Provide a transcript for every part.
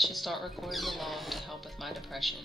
should start recording the log to help with my depression.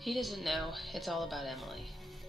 He doesn't know. It's all about Emily.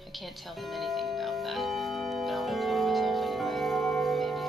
I can't tell him anything about that, but I'll record myself anyway. Maybe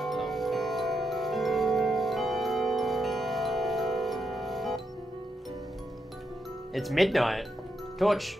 it'll. It's midnight. Torch.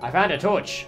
I found a torch.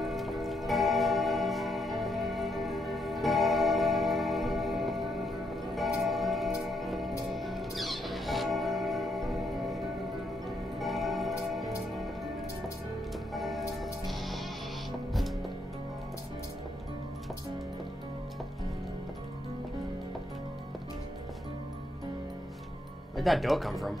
Where'd that door come from?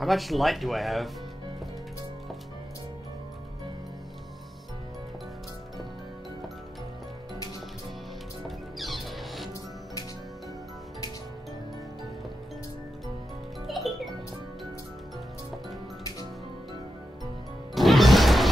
How much light do I have?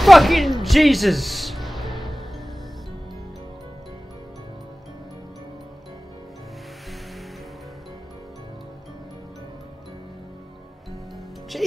Fucking Jesus!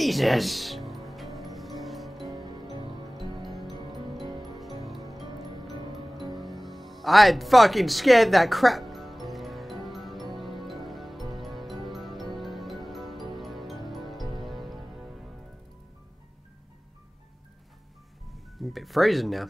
Jesus! I fucking scared that crap. I'm a bit frozen now.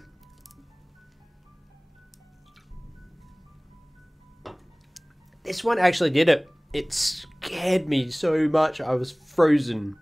This one actually did it. It scared me so much. I was frozen.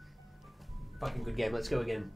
Fucking good game. Let's go again.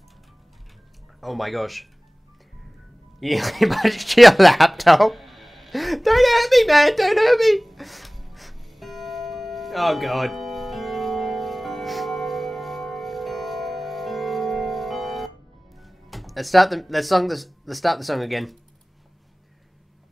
Oh my gosh. Yeah, but your laptop. Don't hurt me, man. Don't hurt me. Oh god. Let's start the let's song let's start the song again.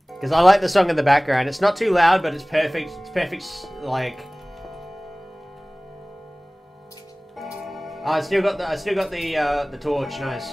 Because I like the song in the background. It's not too loud, but it's perfect. It's perfect, like. Oh, I still got the I still got the uh, the torch. Nice.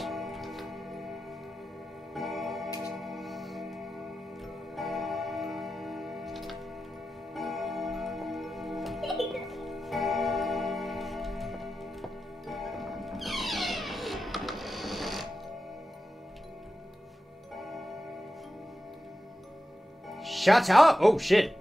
Shut up! Oh shit!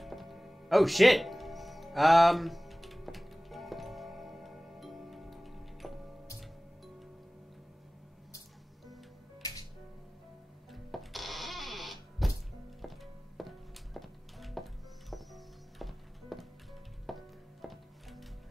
Oh shit! Um.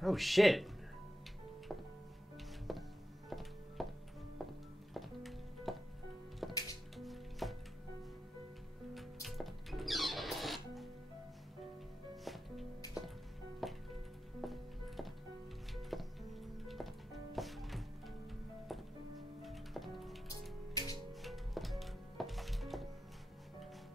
Oh shit.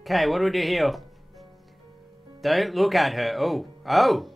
Okay, what do we do here? Don't look at her. Oh. Oh.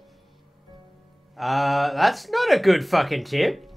Uh, that's not a good fucking tip.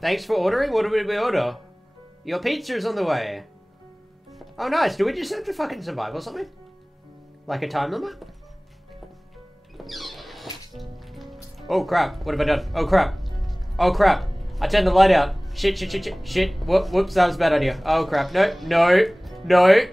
Thanks for ordering. What did we order? Your pizza is on the way. Oh, nice. Do we just have to fucking survive or something? Like a time limit? Oh, crap. What have I done? Oh, crap. Oh, crap. I turned the light out. Shit, shit, shit, shit, shit. Whoop, whoops, that was a bad idea. Oh, crap. No, no, no.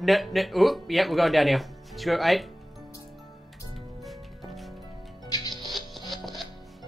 No, no. Oop, yeah, we're going down here. Screw eight.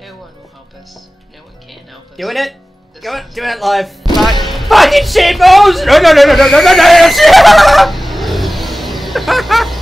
No one will help us. No one can help us. Doing it. This Go it. Doing it live. Fuck. Fucking shit balls! No, no, no, no, no, no, no, no, shit!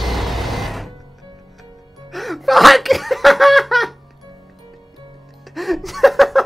Fuck! no,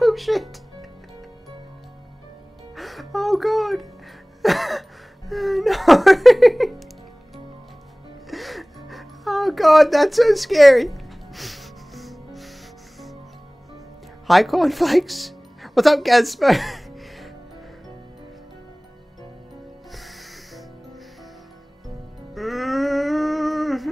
oh, shit. Oh, God. no god, that's so scary. Hi, cornflakes. What's up, Gazmo?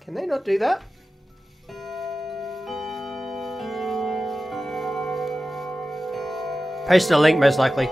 Can they not do that? Post a link, most likely.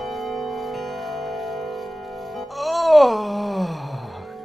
Oh,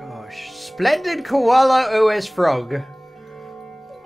gosh. Splendid Koala OS Frog.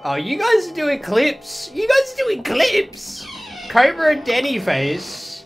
Oh, you guys doing clips. You guys doing clips. Cobra Denny face.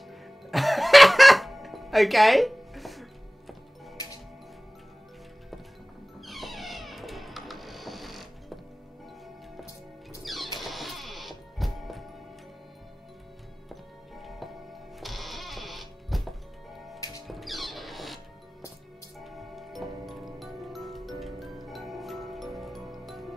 okay.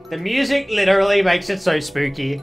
The music literally makes it so spooky.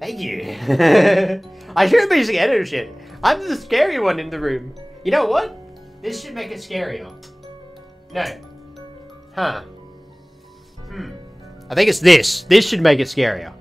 Thank you. I should be scared of shit. I'm the scary one in the room. You know what? This should make it scarier. No. Huh. Hmm. I think it's this. This should make it scarier.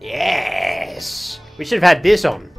Yes! We should have had this on.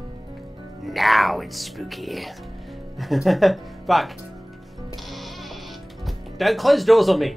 Now it's spooky. Fuck. Don't close doors on me.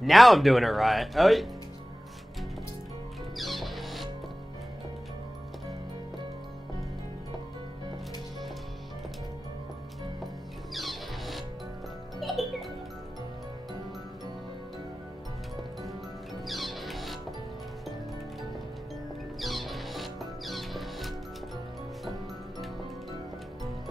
Now I'm doing it right. Oh.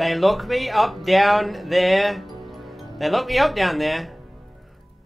They look me up down there. They look me up down there.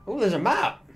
Oh, there's a map.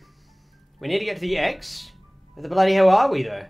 We need to get to the X. Where the bloody hell are we, though?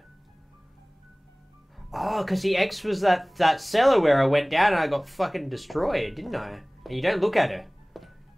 Oh, because the X was that, that cellar where I went down and I got fucking destroyed, didn't I? And you don't look at her.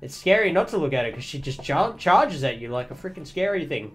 It's scary not to look at her because she just char charges at you like a freaking scary thing.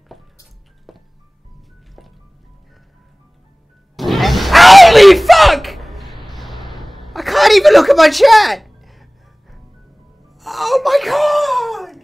Can't even look at my chat! Oh my god!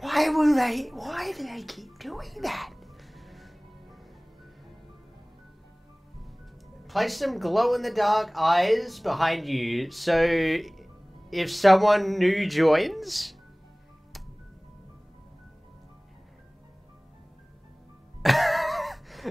Why will they, why do they keep doing that? Place some glow-in-the-dark eyes behind you, so if someone new joins...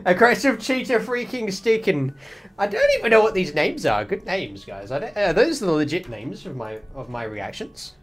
Aggressive cheetah freaking sticking. I don't even know what these names are. Good names, guys. I don't, are those the legit names of my of my reactions?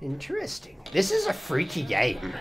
Interesting. This is a freaky game.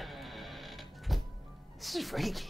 This is freaky.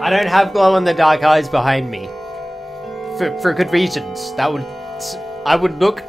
I don't have glow in the dark eyes behind me. For for good reasons. That would I would look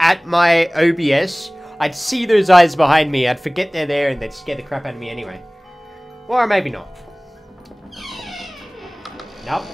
at my OBS. I'd see those eyes behind me. I'd forget they're there and they'd scare the crap out of me anyway. Or maybe not. Nope.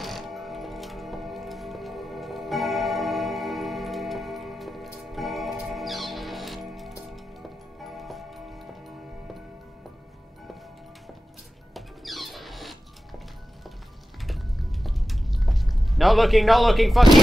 Not looking, not looking, fuck you!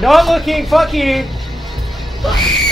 Not looking, fuck you!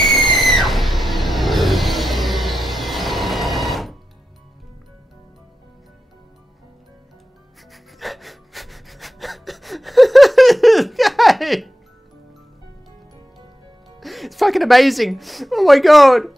amazing. Oh my god.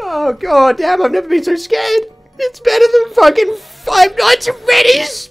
Oh god damn, I've never been so scared. It's better than fucking Five Nights at Freddy's.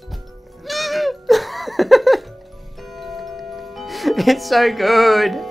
it's so good.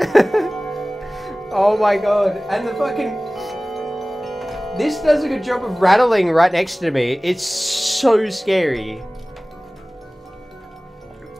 oh my god. And the fucking... This does a good job of rattling right next to me. It's so scary.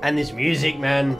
And this music, man.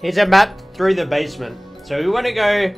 Here's a map through the basement. So we want to go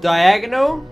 diagonal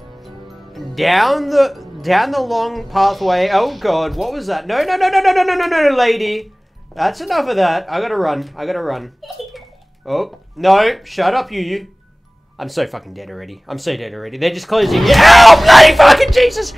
down the down the long pathway. Oh god, what was that? No, no, no, no, no, no, no, no, no, lady. That's enough of that. I gotta run. I gotta run. Oh no! Shut up, you. you. I'm so fucking dead already. I'm so dead already. They're just closing. Yeah! Oh, bloody fucking Jesus!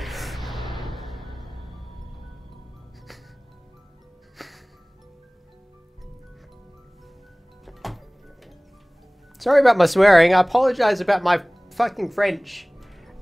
Sorry about my swearing. I apologize about my fucking French.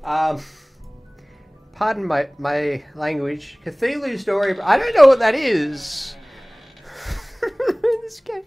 Um, pardon my, my language. Cthulhu story. I don't know what that is. this game.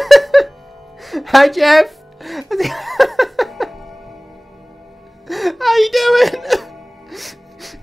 Hi, Jeff. How you doing?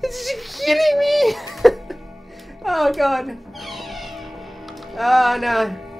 This is kidding me. oh God. Oh no.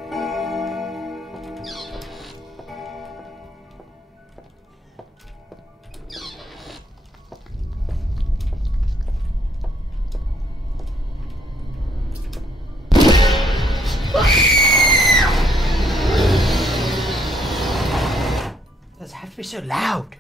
Be so loud?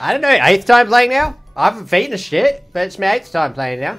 I don't know, eighth time playing now? I haven't finished shit, but it's my eighth time playing now.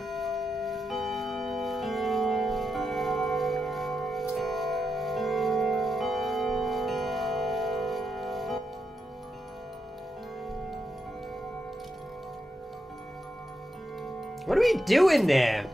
What are we doing there?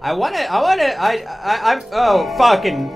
I wanna, I wanna, I, I, I'm, oh, fucking.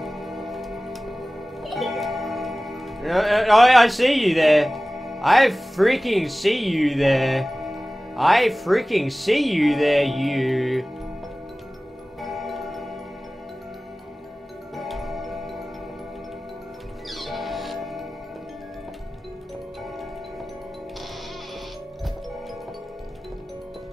Uh, uh, I, I see you there. I freaking see you there. I freaking see you there, you.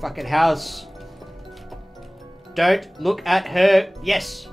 Fucking house. Don't look at her. Yes.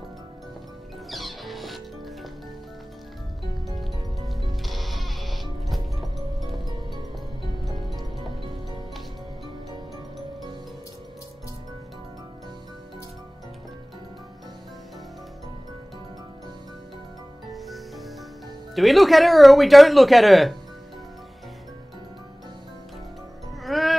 Do we look at her or we don't look at her?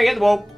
Staring at the wall.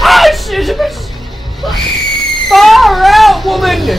Ah, shit! Far out, woman!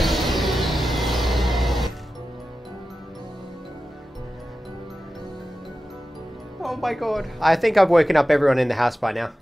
Oh my god. I think I've woken up everyone in the house by now.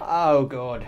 Oh god.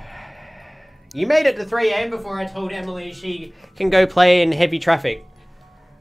You made it to 3am before I told Emily she can go play in heavy traffic.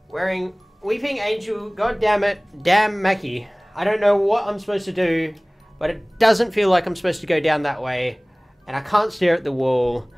Wearing Weeping Angel, god damn it, damn Mackie. I don't know what I'm supposed to do, but it doesn't feel like I'm supposed to go down that way. And I can't stare at the wall.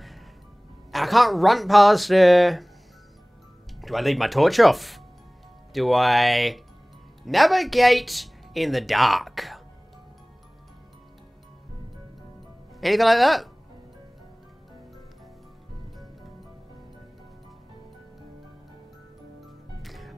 And I can't run past her. Do I leave my torch off? Do I navigate in the dark? Anything like that?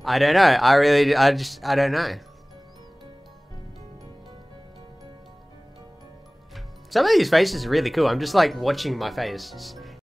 I don't know. I really, I just, I don't know. Some of these faces are really cool. I'm just like watching my face.